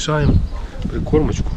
мішаємо прикормочку.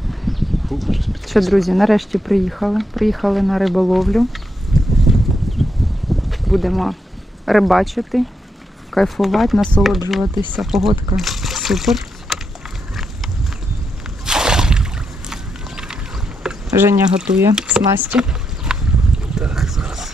Що, друзі, нарешті приїхали. Приїхали на риболовлю. Будемо рибачити, кайфувати, насолоджуватися. Погодка супер. Женя готує снасті. Так, зараз.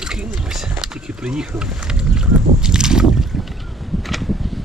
Закинемося. Тільки приїхали.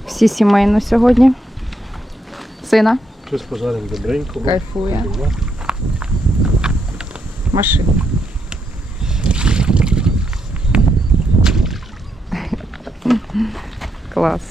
Всі сімейно сьогодні. Сина Щось пожаримо добренько. кайфує. Машина. Клас.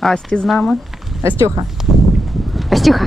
Асті з нами. Астюха. Астюха.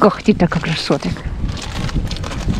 Ох, ти така красотик.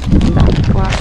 Да, клас.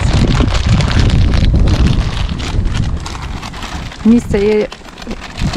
Місце є,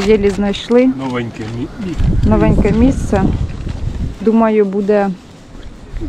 єлі знайшли. Новеньке мі- мі- Новеньке місце. Думаю, буде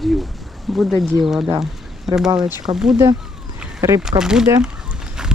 діло. Буде діло, да. Рибалочка буде, рибка буде.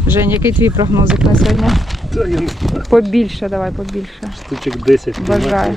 Жень, який твій прогнозик на сьогодні? Та я не знаю. Побільше, давай, побільше. Штучок 10 Бажаю.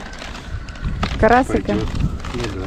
Карасики? Пойдет. Ну да.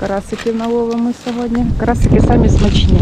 Карасиків наловимо сьогодні. Карасики самі смачні.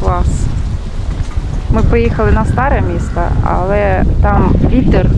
Клас. Ми приїхали на старе місто, але там вітер,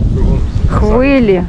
хвилі,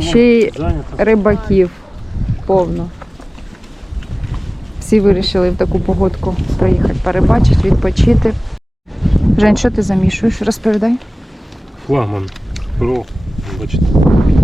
ще й рибаків повно. Всі вирішили в таку погодку приїхати перебачити, відпочити. Жень, що ти замішуєш? Розповідай. Флагман. Про. Бачите.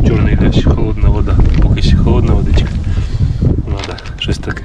Чорний лящ, холодна вода. Поки ще холодна водичка. Надо щось таке.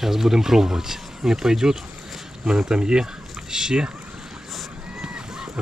Зараз будемо пробувати. Не пойдет. У мене там є ще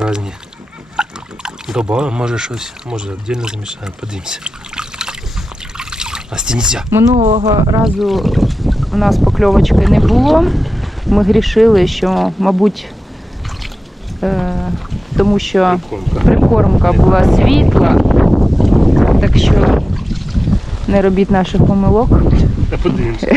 різні. Добавимо, може щось, може віддільно замішаємо, подивимося. А стінця. Минулого разу у нас покльовочки не було. Ми грішили, що, мабуть, е, тому що Прикормка. прикормка була світла, так що не робіть наших помилок. Та подивимося.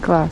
Клас.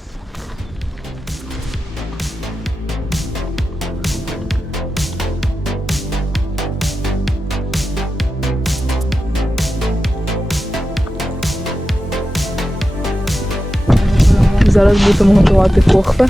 Зараз будемо готувати кохве.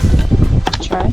Чай.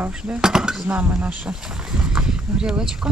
Завжди, з нами наша грілочка.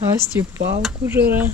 Асті палку жере.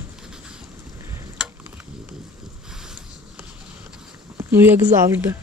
Ну, як завжди.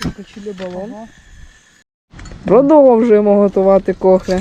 Включили балон. Продовжуємо готувати кохве.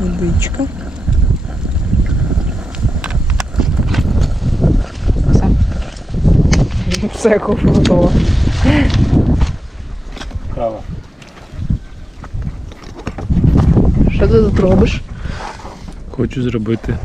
Водичка. Все. Все кофе готово. Кава. Що ти тут робиш? Хочу зробити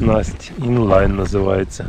снасть. Інлайн називається.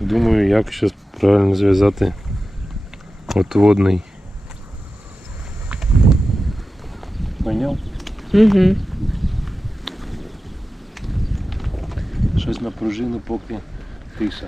Думаю, як зараз правильно зв'язати отводний. Поняв? Угу. Щось на пружину поки тиша.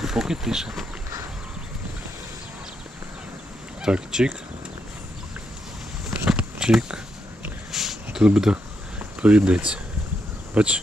Це поки тиша. Так, чик. Чик. Тут буде повідець. Бач,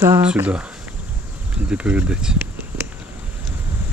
Так. сюди. Піде повідець.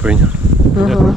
Поняв? Ага.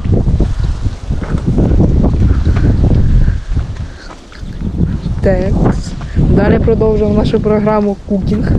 Текс. Далі продовжуємо нашу програму кукінг.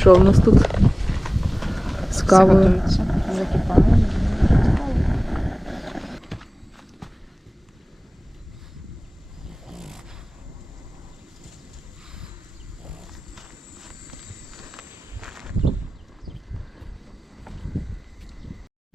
Що в нас тут? З кавою. готується.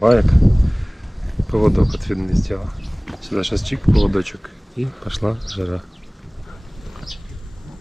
Лайк. Поводок отведенный сделал. Сюда сейчас чик, поводочок. И пошла жара.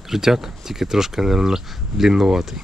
Крутяк, тільки трошки, наверное, длинноватий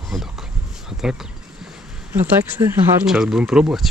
поводок. А так, А так все гарно. зараз будемо пробувати.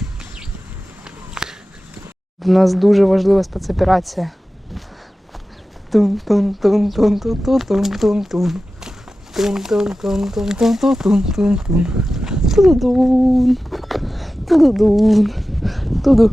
У нас дуже важлива спецоперація. Тун-тун-тун-тун-тун-тун-тун-тун. Тун-тун-тун-тун-тун-тун-тун. Ту-ду-дун. Ту-ду-дун. Ту-ду.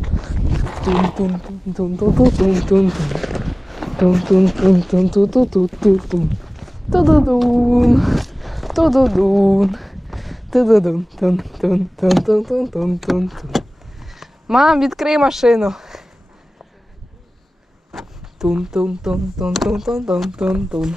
Тун-тун-тун-тун-тун-тун-тун. Мам, відкрий машину. тун тун тун тун тун тун тун тун тун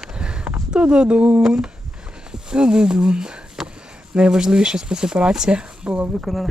Ту-ду-дун. Найважливіша спецоперація була виконана.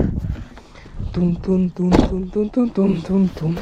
Тум-тум-тум-тум-тум-тум-тум-тум.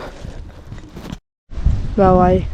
Давай.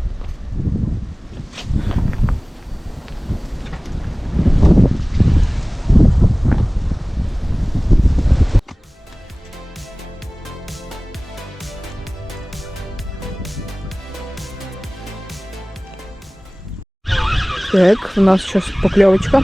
Так, у нас сейчас поклевочка.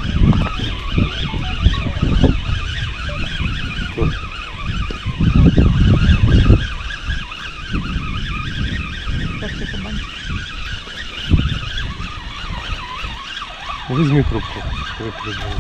Візьми трубку, коли призвоню.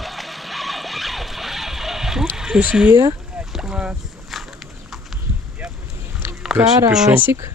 Щось є. Клас. Карасик.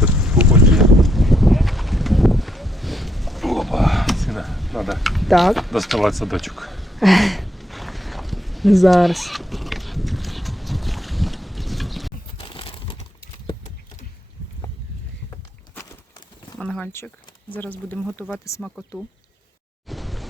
Тут пупоть є. Опа, сина, треба доставати садочок. зараз. Мангальчик. Зараз будемо готувати смакоту.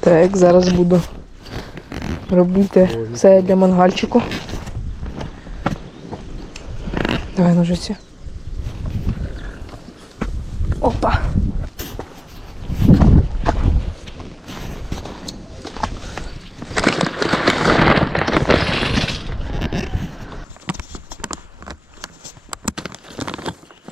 Так, зараз буду робити все для мангальчику. Давай ножиці.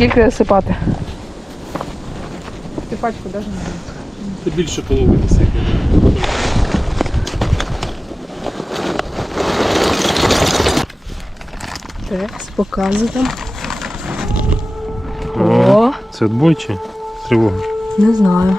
Скільки сипати? Сипачку даже не знаю. Це більше половини сипів. Рекс показує там. О, Це отбой чи тривога? не знаю.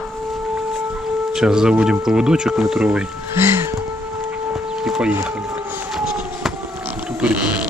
Зараз заводимо поводочок метровий і поїхали. Тупо рекомендую.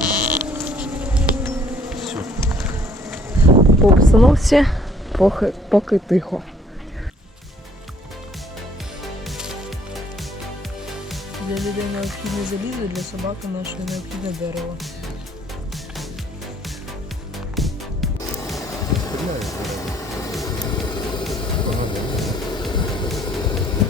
По обстановці поки, поки тихо. Для людей необхідне залізо, для собаки нашої необхідне дерево.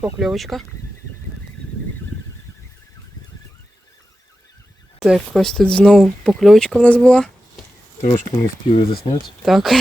Покльовочка. Так, ось тут знову покльовочка в нас була. Трошки не встигли засняти. Так.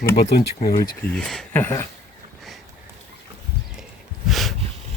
На батончик невеличкий є.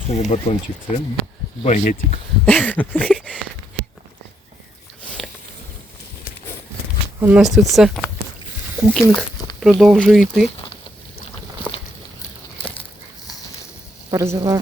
Це не батончик, це багетик. У нас тут все кукінг продовжує йти. Перезила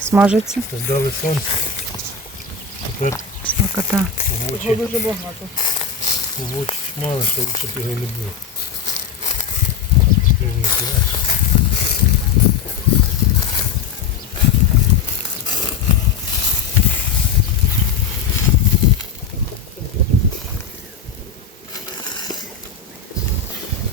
смажиться. Ждали сонце. Тепер Смакота. овочі, дуже багато. овочі мало, що лучше б його не було.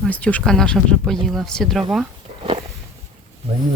Настюшка наша вже поїла всі дрова,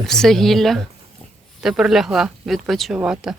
все гілля. Тепер лягла відпочивати.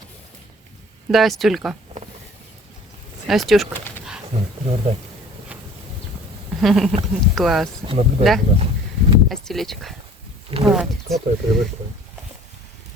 Да, Астюлька. Астюшка. Клас. Да? Астюлечка. Молодець.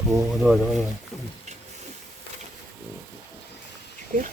О, давай, давай, давай. Теперь.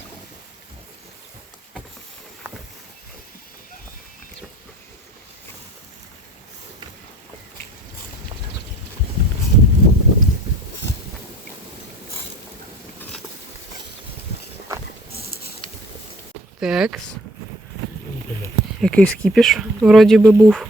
Якийсь кіпіш вроді би був.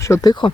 Що тихо?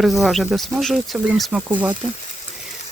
Перезла вже досмажується, будемо смакувати.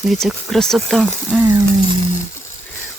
Дивіться, яка красота. М.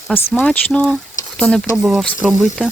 А смачно. Хто не пробував, спробуйте.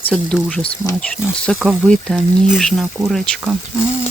Це дуже смачно. Соковита, ніжна курочка. М,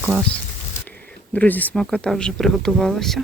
Клас. Друзі, смакота вже приготувалася.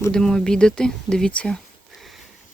Будемо обідати. Дивіться,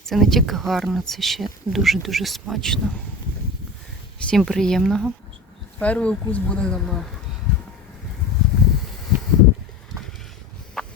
це не тільки гарно, це ще дуже-дуже смачно. Всім приємного. Перший укус буде за мною.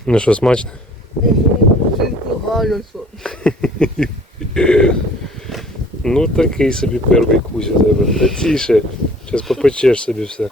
Ну що, смачно? Ну такий собі перший кусь у тебе. Та тише. Зараз попечеш собі все.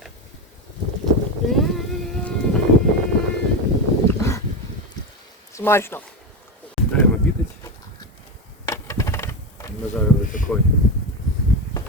Смачно. Даємо обідати. Нажарили такої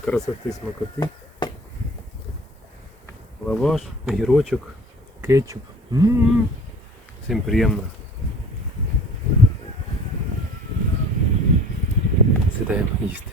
красоти смакоти. Лаваш, огірочок, кетчуп. М-м-м. Всім приємно. Сідаємо їсти.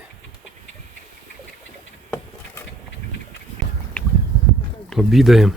Обідаємо.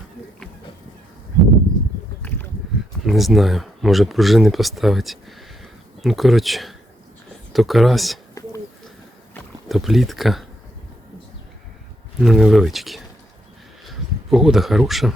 Не знаю, може пружини поставити. Ну, коротше, то карась, то плітка. Ну, невеличкі. Погода хороша,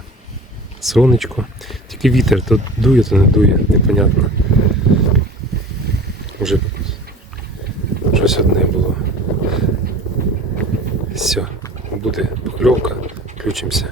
сонечко. Тільки вітер то дує, то не дує, непонятно. Уже щось одне було. Все, буде покльовка, включимося.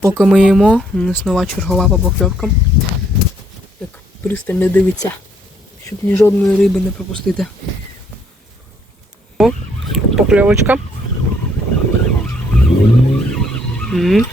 Поки ми їмо, у нас нова чергова по покльовкам. Так пристально дивиться, щоб ні жодної риби не пропустити. О, покльовочка. М.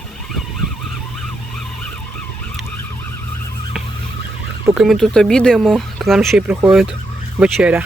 Поки ми тут обідаємо, к нам ще й приходить вечеря.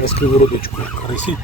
На сковородочку він?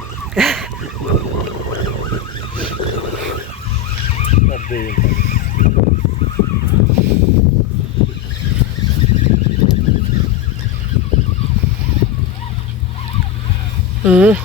М.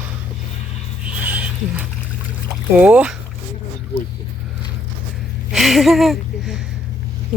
О,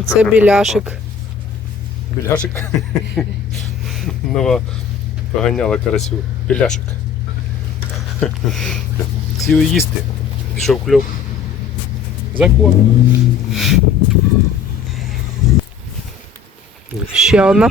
це біляшик. Біляшик. Нова поганяла карасю. Біляшик. Сіли їсти. Пішов кльов. Закон. Ще одна.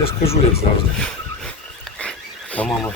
Я ж кажу, як завжди. А мама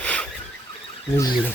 не вірить.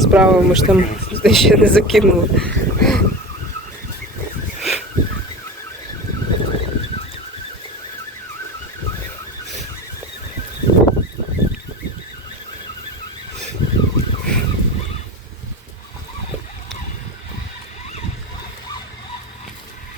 Справа ми ж там ще не закинули.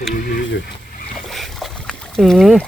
Ой-ой-ой. М.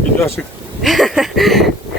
Біляшик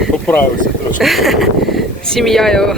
поправився трошки. Сім'я його.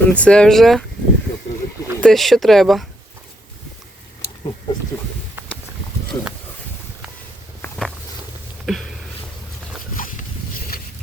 Ну, Це вже те, що треба.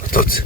Хто це?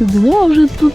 Сидимо вже тут.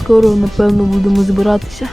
Скоро, напевно, будемо збиратися.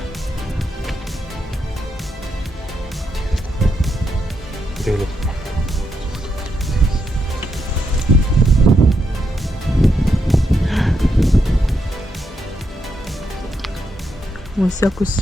Ось якось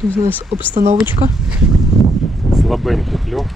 тут у нас обстановочка. Слабенький кльов.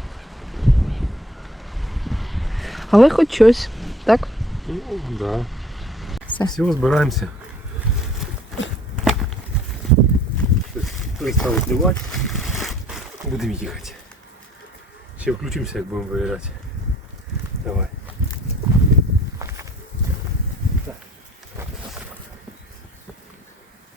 Але хоч щось, так? Ну, да. Все. Все, збираємося. Щось перестало зливати. Будемо їхати. Ще включимося, як будемо виїжджати. Давай. Так.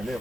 Алло.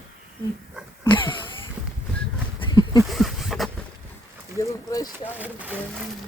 Я би прощаю,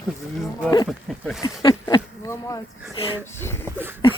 Звезда. ламається все.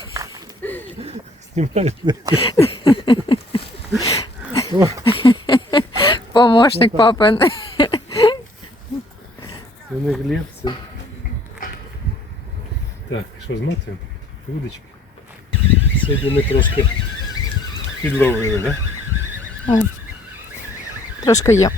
Помощник папин. Вони глебці. Так, що змотуємо? Удочки. Сьогодні ми трошки підловили, да? Трошки є.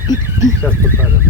Зараз покажемо.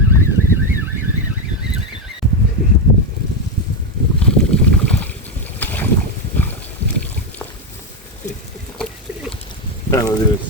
Та, ну дивись.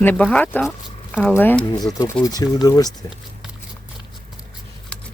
Небагато, але Ну, зато отримали удовольствие.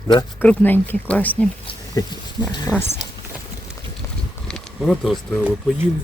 Да? крупненькі, класні. Да, клас. От оставили, поїли,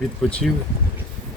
відпочили,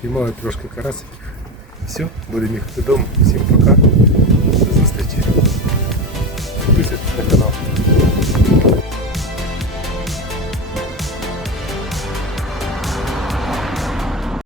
піймали трошки карасиків. Все, будемо їхати додому. Всім пока.